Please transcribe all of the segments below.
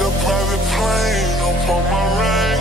a private plane up on my rain.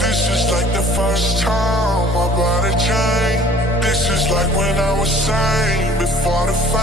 This is like the first time I bought a chain. This is like when I was sane before the fame.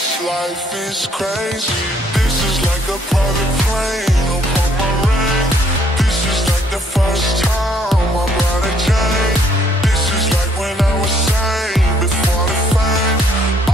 This life is crazy. This is like a private plane upon my rain. This is like the first time I bought a chain. This is like when I was sane before the fame.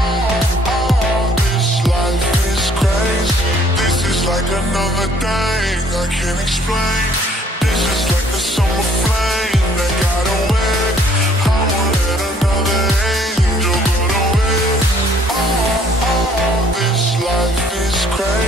Oh, oh, this life is crazy. This is like another thing I can't explain.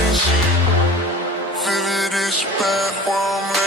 This life is crazy. Bad world.